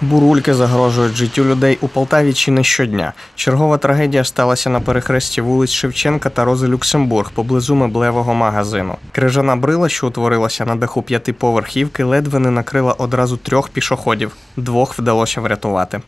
Бурульки загрожують життю людей у Полтаві чи не щодня. Чергова трагедія сталася на перехресті вулиць Шевченка та Рози Люксембург поблизу меблевого магазину. Крижана брила, що утворилася на даху п'ятиповерхівки, ледве не накрила одразу трьох пішоходів. Двох вдалося врятувати.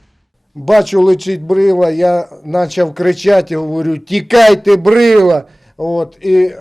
Бачу, летить брила, я почав кричати, говорю, тікайте брила. От, і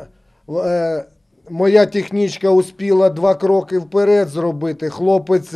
е, моя технічка успіла два кроки вперед зробити. Хлопець,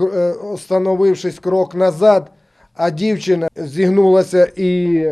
е, остановившись крок назад, а дівчина зігнулася і,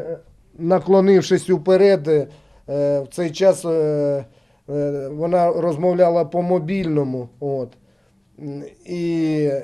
наклонившись уперед, е, в цей час е, вона розмовляла по мобільному. От. І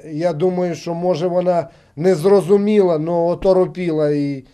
я думаю, що може вона не зрозуміла, але оторопіла. І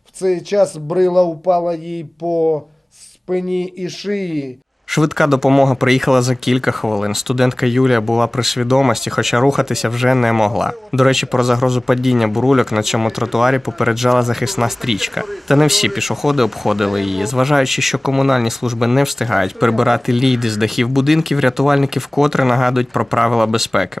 в цей час брила упала їй по спині і шиї. Швидка допомога приїхала за кілька хвилин. Студентка Юлія була при свідомості, хоча рухатися вже не могла. До речі, про загрозу падіння бурульок на цьому тротуарі попереджала захисна стрічка. Та не всі пішоходи обходили її. Зважаючи, що комунальні служби не встигають прибирати лійди з дахів будинків, рятувальники вкотре нагадують про правила безпеки.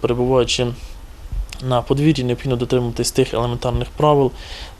перебуваючи на подвір'ї, необхідно дотримуватись тих елементарних правил.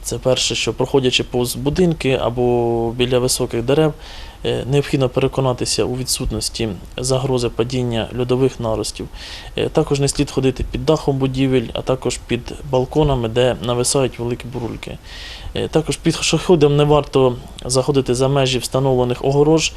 Це перше, що проходячи повз будинки або біля високих дерев, е, необхідно переконатися у відсутності загрози падіння льодових наростів. Е, Також не слід ходити під дахом будівель, а також під балконами, де нависають великі бурульки. Е, Також пішоходам не варто заходити за межі встановлених огорож,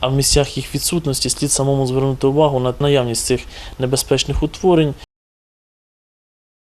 а в місцях їх відсутності слід самому звернути увагу на наявність цих небезпечних утворень